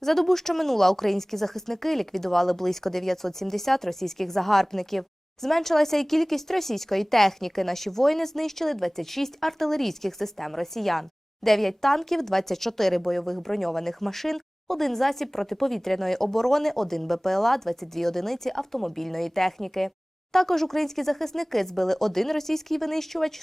За добу, що минула, українські захисники ліквідували близько 970 російських загарбників. Зменшилася і кількість російської техніки. Наші воїни знищили 26 артилерійських систем росіян, 9 танків, 24 бойових броньованих машин, один засіб протиповітряної оборони, один БПЛА, 22 одиниці автомобільної техніки. Також українські захисники збили один російський винищувач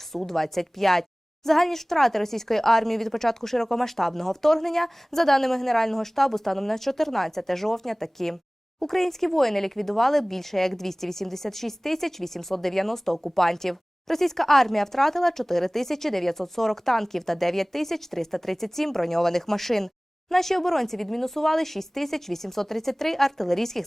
Су-25. Загальні ж втрати російської армії від початку широкомасштабного вторгнення, за даними Генерального штабу, станом на 14 жовтня такі. Українські воїни ліквідували більше як 286 тисяч 890 окупантів. Російська армія втратила 4 тисячі 940 танків та 9 тисяч 337 броньованих машин. Наші оборонці відмінусували 6 тисяч 833 артилерійських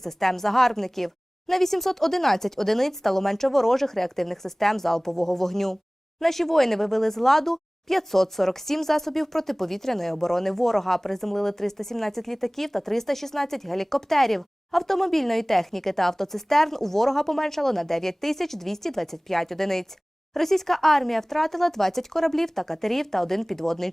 систем загарбників. На 811 одиниць стало менше ворожих реактивних систем залпового вогню. Наші воїни вивели з ладу 547 засобів протиповітряної оборони ворога, приземлили 317 літаків та 316 гелікоптерів. Автомобільної техніки та автоцистерн у ворога поменшало на 9225 одиниць. Російська армія втратила 20 кораблів та катерів та один підводний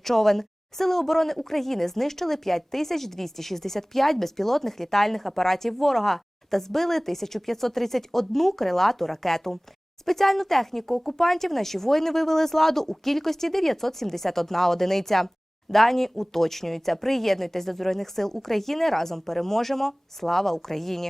човен. Сили оборони України знищили 5265 безпілотних літальних апаратів ворога та збили 1531 крилату ракету. Спеціальну техніку окупантів наші воїни вивели з ладу у кількості 971 одиниця. Дані уточнюються. Приєднуйтесь до Збройних сил України. Разом переможемо. Слава Україні!